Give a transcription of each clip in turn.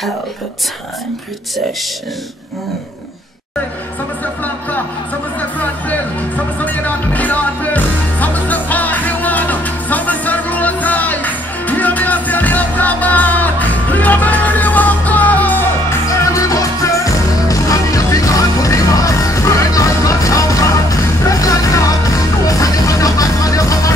Pelpa Time Production. Mm.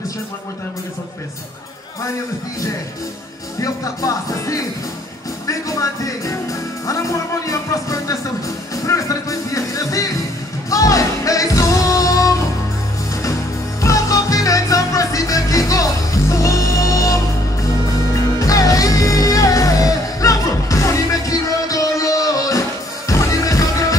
Let's shit one more time, we're gonna sound pissed. My name is Teejay. Diop Takpa, Sasif, Mingo Manting.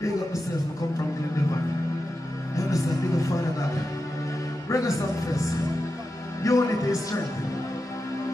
Big up yourself and come from the man. You understand? Big up Father God. Bring us up first. only take strength.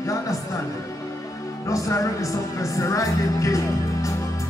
You understand? No sir, bring us up first. The Riding King,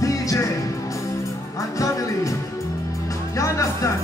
Teejay, and family. You understand?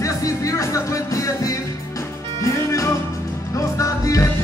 This is the year 2018. You hear me no? No start the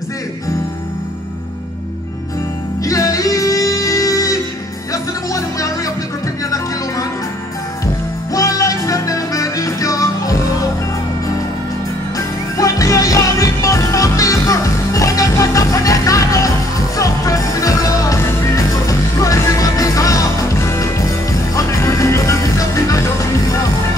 You see,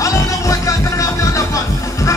Alam na buhay ka, karami ang laban.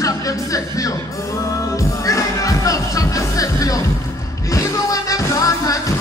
trap them set for. It ain't enough trap them. Even when them dance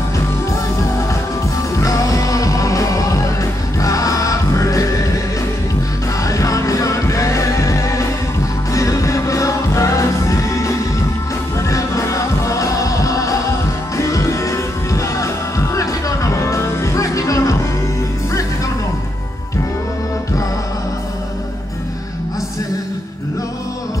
said, Lord,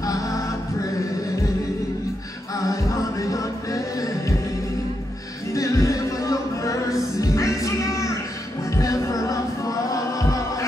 I pray, I honor your name. Deliver your mercy whenever I fall.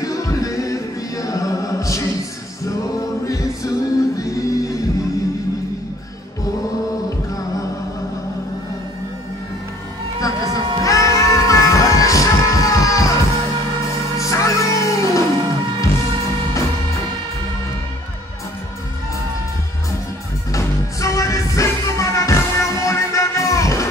You lift me up. Jesus. Glory to thee, oh God.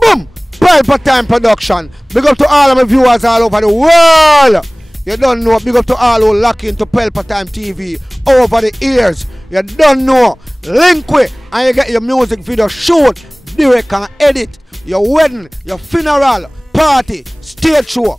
Boom! Pelpa Time Production. Big up to all of my viewers all over the world. You don't know. Big up to all who lock into Pelpa Time TV over the years. You don't know. Link with and you get your music video shoot, direct and edit. Your wedding, your funeral, party, stage show,